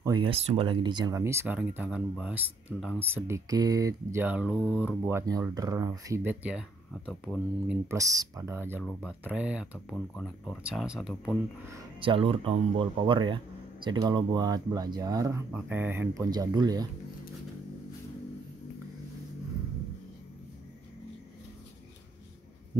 Oh iya, yes, coba lagi di channel kami. Sekarang kita akan bahas tentang sedikit jalur buat nyolder VBAT ya, ataupun min plus pada jalur baterai ataupun konektor cas ataupun jalur tombol power ya. Jadi kalau buat belajar pakai handphone jadul ya.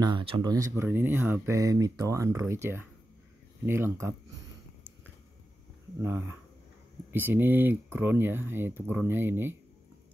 Nah, contohnya seperti ini HP Mito Android ya. Ini lengkap. Nah, di sini ground ya yaitu groundnya ini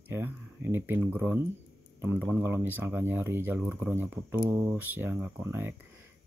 ya. Ini pin ground. Teman-teman kalau misalkan nyari jalur groundnya putus ya nggak connect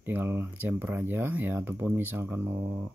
tinggal jumper aja ya. Ataupun misalkan mau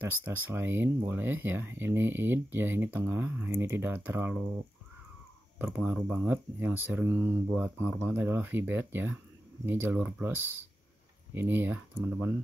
tes-tes lain boleh ya. Ini id ya ini tengah. Ini tidak terlalu berpengaruh banget. Yang sering buat pengaruh banget adalah VBAT ya. Ini jalur plus ini ya teman-teman.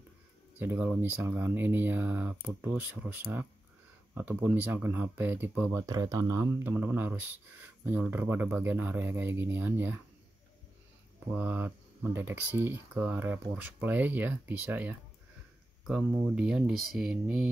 Jadi kalau misalkan ini ya putus rusak ataupun misalkan HP tipe baterai tanam teman-teman harus menyolder pada bagian area kayak ginian ya. Buat mendeteksi ke area power supply ya bisa ya. Kemudian di sini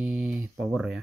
power ya.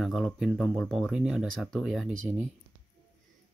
Nah kalau pin tombol power ini ada satu ya di sini.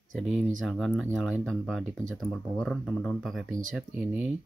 Jadi misalkan nyalain tanpa dipencet tombol power teman-teman pakai pinset ini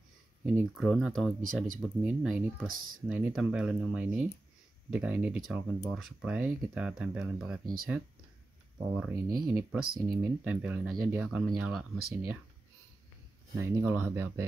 ini ground atau bisa disebut min. Nah ini plus. Nah ini tempelin sama ini ketika ini dicolokin power supply kita tempelin pakai pinset. Power ini ini plus ini min tempelin aja dia akan menyala mesin ya. Nah ini kalau HP-HP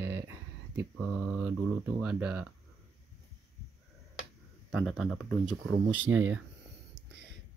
tipe dulu tuh ada tanda-tanda petunjuk rumusnya ya.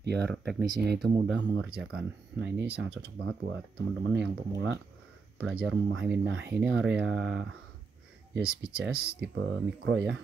Biar teknisinya itu mudah mengerjakan. Nah ini sangat cocok banget buat teman-teman yang pemula belajar memahami. Nah ini area USB chest tipe mikro ya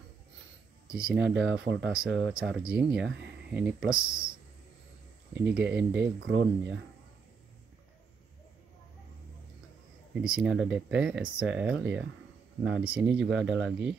di sini ada voltase charging ya. Ini plus ini GND ground ya. Di sini ada DP SCL ya. Nah di sini juga ada lagi.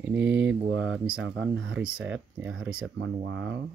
Ini buat misalkan reset ya reset manual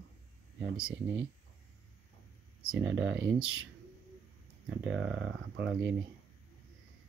ya di sini. Sini ada inch ada apa lagi ini?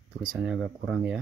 Tulisannya agak kurang ya.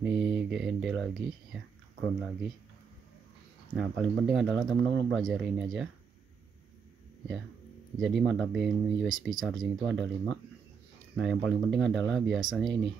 Ini GND lagi ya ground lagi nah paling penting adalah teman-teman belajar ini aja. Ya. Jadi mata pin USB charging itu ada 5 nah yang paling penting adalah biasanya ini.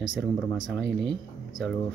Yang sering bermasalah ini jalur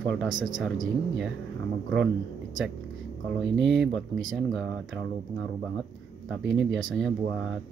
voltase charging ya sama ground dicek. Kalau ini buat pengisian enggak terlalu pengaruh banget tapi ini biasanya buat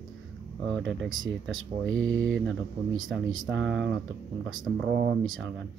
uh, deteksi test point ataupun install-install ataupun custom ROM misalkan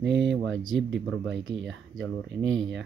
ini wajib diperbaiki ya jalur ini ya.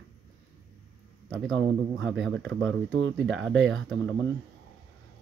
Tapi kalau untuk HP-HP terbaru itu tidak ada ya teman-teman.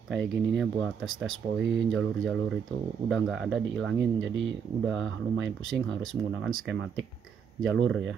Kayak gini nih buat tes-tes poin jalur-jalur itu udah nggak ada dihilangin jadi udah lumayan pusing harus menggunakan skematik jalur ya.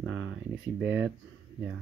Nah ini VBAT ya.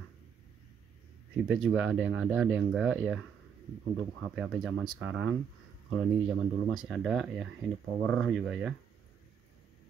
VBAT juga ada yang ada ada yang enggak ya untuk HP-HP zaman sekarang. Kalau ini zaman dulu masih ada ya ini power juga ya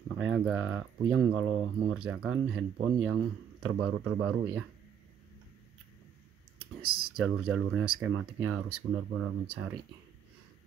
makanya agak puyeng kalau mengerjakan handphone yang terbaru-terbaru ya. Jalur-jalurnya skematiknya harus benar-benar mencari.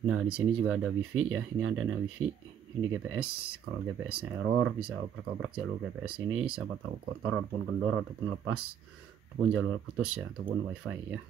Nah di sini juga ada wifi ya. Ini ada wifi ini GPS kalau GPS error bisa oper-oper jalur GPS ini. Siapa tahu kotor ataupun kendor ataupun lepas ataupun jalur putus ya ataupun wifi ya.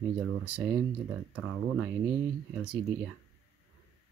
Ini jalur same tidak terlalu. Nah ini LCD ya.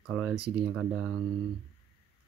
Kalau LCD nya kadang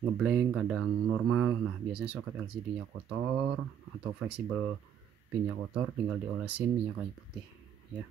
ngeblank kadang normal. Nah biasanya soket LCD nya kotor atau fleksibel pinnya kotor tinggal diolesin minyak kayu putih ya.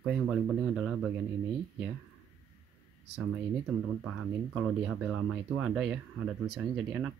Oke yang paling penting adalah bagian ini ya. Sama ini teman-teman pahamin kalau di HP lama itu ada ya. Ada tulisannya jadi enak.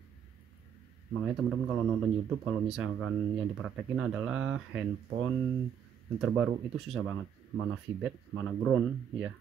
Makanya teman-teman kalau nonton YouTube kalau misalkan yang diperhatikan adalah handphone yang terbaru itu susah banget. Mana VBAT mana ground ya.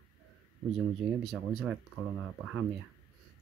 Ujung-ujungnya bisa konslet kalau nggak paham ya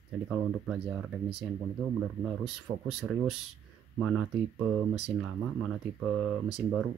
jadi kalau untuk belajar teknisi handphone itu benar-benar harus fokus serius. Mana tipe mesin lama mana tipe mesin baru.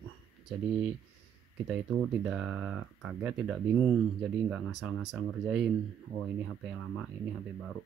Jadi kita itu tidak kaget tidak bingung. Jadi nggak ngasal-ngasal ngerjain. Oh ini HP lama ini HP baru.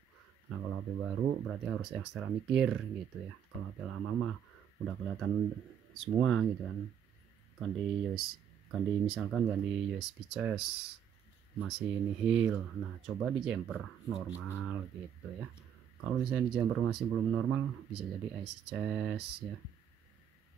Nah kalau HP baru berarti harus ekstra mikir gitu ya. Kalau HP lama mah udah kelihatan semua gitu kan. Di US di misalkan kan di USB chest masih nihil nah coba di jumper normal gitu ya. Kalau misalnya di jumper masih belum normal bisa jadi IC chest ya.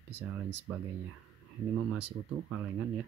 Bisa lain sebagainya. Ini masih utuh kalengan ya.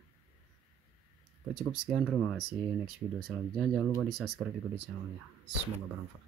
Oke, cukup sekian. Terima kasih. Next video selanjutnya. Jangan lupa di subscribe di channelnya. Semoga bermanfaat